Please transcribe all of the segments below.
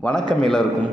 வணக்கம் எல்லோருக்கும்.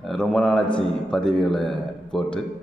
ரொம்ப நாளாச்சு பதிவுகளை போட்டு.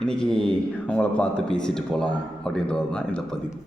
இன்றைக்கி அவங்கள பார்த்து பேசிட்டு போகலாம் அப்படின்றது தான் இந்த பதிவு.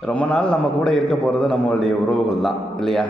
ரொம்ப நாள் நம்ம கூட இருக்க போகிறது நம்மளுடைய உறவுகள் தான் இல்லையா?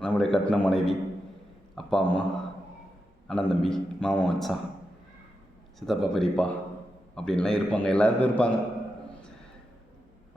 நம்முடைய கட்டின மனைவி அப்பா அம்மா அண்ணன் தம்பி மாமா வச்சா சித்தப்பா பெரியப்பா அப்படின்லாம் இருப்பாங்க. எல்லாருக்கும் இருப்பாங்க.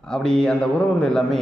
அப்படி அந்த உறவுகள் எல்லாமே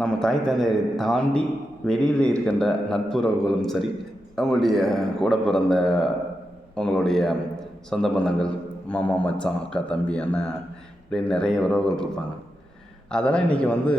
நம்ம தாய் தந்தையை தாண்டி வெளியில் இருக்கின்ற நட்புறவுகளும் சரி நம்மளுடைய கூட பிறந்த அவங்களுடைய சொந்த பந்தங்கள் மாமா மச்சான் அக்கா தம்பி அண்ணன் இப்படின்னு நிறைய உறவுகள் இருப்பாங்க. அதெல்லாம் இன்றைக்கி வந்து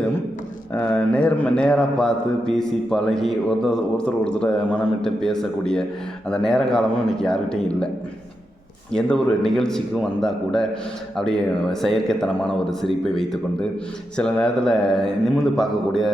நேர் நேராக பார்த்து பேசி பழகி ஒருத்தர் ஒருத்தர் ஒருத்தர் மனமிட்டு பேசக்கூடிய அந்த நேர காலமும் இன்றைக்கி யாருக்கிட்டையும் இல்லை. எந்த ஒரு நிகழ்ச்சிக்கும் வந்தால் கூட அப்படியே செயற்கைத்தனமான ஒரு சிரிப்பை வைத்துக்கொண்டு சில நேரத்தில் நிமிர்ந்து பார்க்கக்கூடிய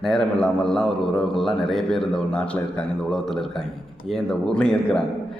நேரம் இல்லாமல்லாம் ஒரு உறவுகள்லாம் நிறைய பேர் இந்த ஒரு நாட்டில் இருக்காங்க இந்த உலகத்தில் இருக்காங்க. ஏன் இந்த ஊர்லேயும் இருக்கிறாங்க?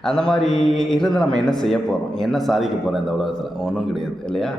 அந்த மாதிரி இருந்து நம்ம என்ன செய்ய போகிறோம் என்ன சாதிக்க போகிறோம் இந்த உலகத்தில்? ஒன்றும் கிடையாது இல்லையா?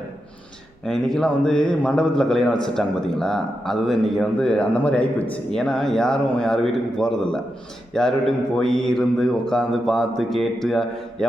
இன்றைக்கெல்லாம் வந்து மண்டபத்தில் கல்யாணம் வச்சுட்டாங்க பார்த்தீங்களா அதுதான் இன்றைக்கி வந்து அந்த மாதிரி ஆகிப்போச்சு ஏன்னா யாரும் யார் வீட்டுக்கும் போகிறதில்ல யார் வீட்டுக்கும் போய் இருந்து உட்காந்து பார்த்து கேட்டு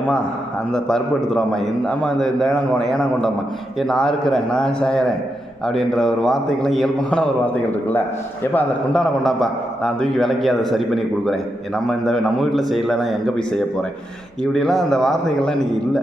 ஏம்மா அந்த பருப்பு எடுத்துருவாம்மா என்னம்மா இந்த இந்த ஏனாங்கோணம் ஏனாங்கோண்டாம்மா. ஏ நான் இருக்கிறேன் நான் செய்கிறேன் அப்படின்ற ஒரு வார்த்தைகள்லாம் இயல்பான ஒரு வார்த்தைகள் இருக்குல்ல. எப்போ அந்த குண்டான கொண்டாப்பா நான் தூக்கி விலைக்கு அதை சரி பண்ணி கொடுக்குறேன். நம்ம இந்த நம்ம வீட்டில் செய்யலைன்னா எங்கே போய் செய்ய போகிறேன் இப்படியெல்லாம் அந்த வார்த்தைகள்லாம் இன்றைக்கி இல்லை.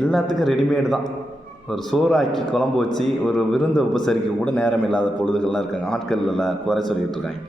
எல்லாத்துக்கும் ரெடிமேடு தான். ஒரு சோறாக்கி குழம்பு வச்சு ஒரு விருந்து உபசரிக்க கூட நேரம் இல்லாத பொழுதுகள்லாம் இருக்காங்க. ஆட்கள் எல்லாம் குறை சொல்லிகிட்டு இருக்காங்க.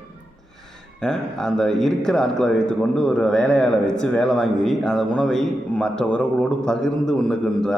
அந்த இருக்கிற ஆட்களை வைத்துக்கொண்டு ஒரு வேலையாளை வச்சு வேலை வாங்கி அந்த உணவை மற்ற உறவுகளோடு பகிர்ந்து உண்ணுகின்ற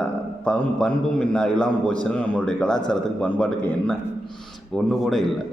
பம் பண்பும் இன்ன இல்லாமல் போச்சுன்னா நம்மளுடைய கலாச்சாரத்துக்கு பண்பாட்டுக்கு என்ன? ஒன்று கூட இல்லை.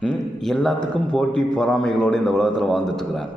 ம், எல்லாத்துக்கும் போட்டி பொறாமைகளோடு இந்த உலகத்தில் வாழ்ந்துட்டுருக்குறாங்க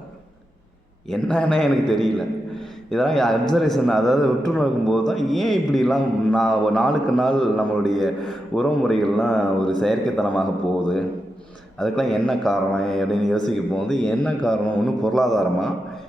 என்னன்னு எனக்கு தெரியல. இதெல்லாம் அப்சர்வேஷன் அதாவது உற்று நோக்கும்போது தான் ஏன் இப்படிலாம் நான் நாளுக்கு நாள் நம்மளுடைய உறவுமுறைகள்லாம் ஒரு செயற்கைத்தனமாக போகுது? அதுக்கெல்லாம் என்ன காரணம்? அப்படின்னு யோசிக்க போகுது என்ன காரணம்? ஒன்றும் பொருளாதாரமா?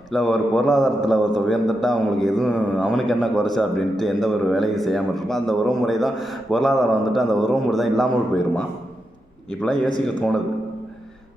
இல்லை ஒரு பொருளாதாரத்தில் ஒருத்தர் உயர்ந்துட்டா அவங்களுக்கு எதுவும் அவனுக்கு என்ன குறைச்சா அப்படின்ட்டு எந்த ஒரு வேலையும் செய்யாமல் இருப்போம் அந்த உறவு முறை தான் பொருளாதாரம் வந்துட்டு அந்த உறவு முறை தான் இல்லாமல் போயிடுமா இப்படிலாம் யோசிக்க தோணுது.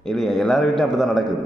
இல்லையா? எல்லார் வீட்லையும் அப்படி தான் நடக்குது.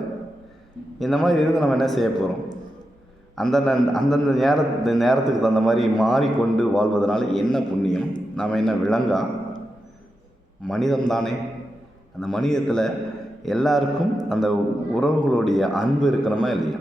இந்த மாதிரி இருந்து நம்ம என்ன செய்ய போகிறோம் அந்தந்த அந்தந்த நேரத்து நேரத்துக்கு தகுந்த மாதிரி மாறிக்கொண்டு வாழ்வதனால என்ன புண்ணியம்? நாம் என்ன விலங்கா? மனிதம் தானே அந்த மனிதத்தில் எல்லாருக்கும் அந்த உறவுகளுடைய அன்பு இருக்கணுமா இல்லையா?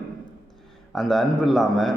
அந்த அன்பு இல்லாமல்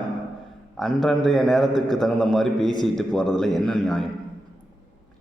அன்றன்றைய நேரத்துக்கு தகுந்த மாதிரி பேசிட்டு போகிறதுல என்ன நியாயம்?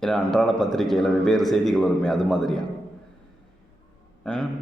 ஏன்னா அன்றாட பத்திரிக்கையில் வெவ்வேறு செய்திகள் வருமே அது மாதிரியா?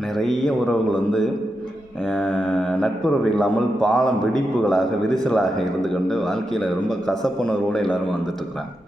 நிறைய உறவுகள் வந்து நட்புறவு இல்லாமல் பாலம் வெடிப்புகளாக விரிசலாக இருந்து கொண்டு வாழ்க்கையில் ரொம்ப கசப்புணர்வோடு எல்லோரும் வந்துட்டுருக்குறாங்க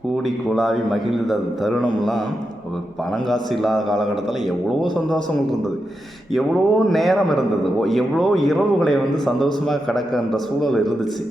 கூடி குழாவி மகிழ்ந்த தருணம்லாம் ஒரு பணங்காசு இல்லாத காலகட்டத்தில் எவ்வளோ சந்தோஷங்கள் இருந்தது. எவ்வளோ நேரம் இருந்தது. ஓ- எவ்வளோ இரவுகளை வந்து சந்தோஷமாக கிடக்கின்ற சூழல் இருந்துச்சு.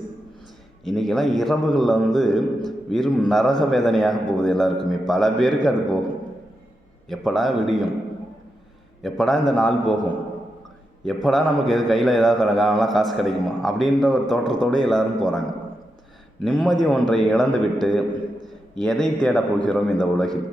இன்றைக்கெல்லாம் இரவுகளில் வந்து வெறும் நரக வேதனையாக போகுது எல்லாருக்குமே. பல பேருக்கு அது போகும். எப்படா விடியும்? எப்படா இந்த நாள் போகும்? எப்படா நமக்கு எது கையில் ஏதாவது நல்லா காசு கிடைக்குமா? அப்படின்ற ஒரு தோற்றத்தோடு எல்லாரும் போகிறாங்க நிம்மதி ஒன்றை இழந்துவிட்டு எதை தேடப் போகிறோம் இந்த உலகில்?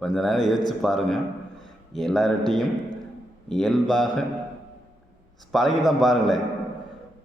கொஞ்ச நேரம் யோசிச்சு பாருங்கள் எல்லார்கிட்டையும் இயல்பாக பழகி தான் பாருங்களேன்.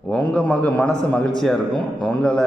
உங்கள் மக மனசு மகிழ்ச்சியாக இருக்கும். உங்களை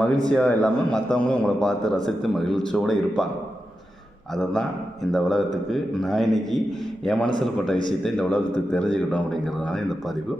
மகிழ்ச்சியாக இல்லாமல் மற்றவங்களும் உங்களை பார்த்து ரசித்து மகிழ்ச்சியோடு இருப்பாங்க. அதை தான் இந்த உலகத்துக்கு நான் இன்னைக்கு என் மனசில் பட்ட விஷயத்தை இந்த உலகத்துக்கு தெரிஞ்சுக்கிட்டோம் அப்படிங்கிறதுனால இந்த பதிவு.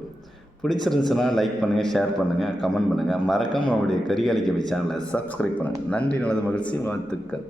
பிடிச்சிருந்துச்சுன்னா லைக் பண்ணுங்கள் ஷேர் பண்ணுங்கள் கமெண்ட் பண்ணுங்கள் மறக்காமல் அவருடைய கரிகாலிக்க சேனலை சப்ஸ்கிரைப் பண்ணுங்கள் நன்றி நல்லது மகிழ்ச்சி வாழ்த்துக்கள்.